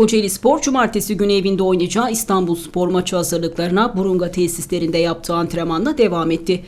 Kocaeli Spor Cumartesi günü evinde oynayacağı İstanbul Spor maçı hazırlıklarına Burunga tesislerinde yaptığı antrenmanla devam etti.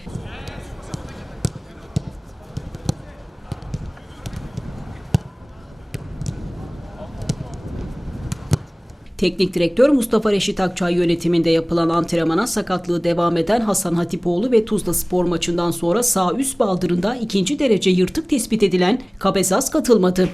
Teknik direktör Mustafa Reşit Akçay yönetiminde yapılan antrenmana sakatlığı devam eden Hasan Hatipoğlu ve Tuzla Spor maçından sonra sağ üst baldırında ikinci derece yırtık tespit edilen Kabezas katılmadı.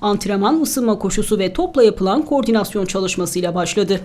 Antrenman, ısınma koşusu ve topla yapılan koordinasyon çalışmasıyla başladı.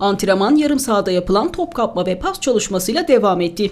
Antrenman yarım sahada yapılan top kapma ve pas çalışmasıyla devam etti.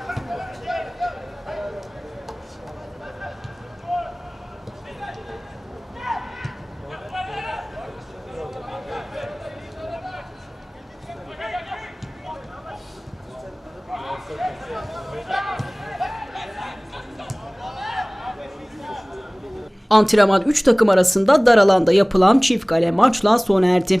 Antrenman 3 takım arasında dar alanda yapılan çift kale maçla sona erdi.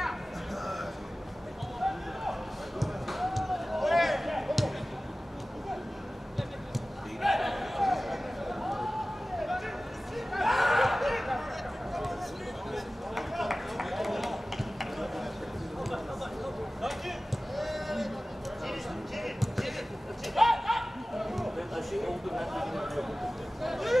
oldu.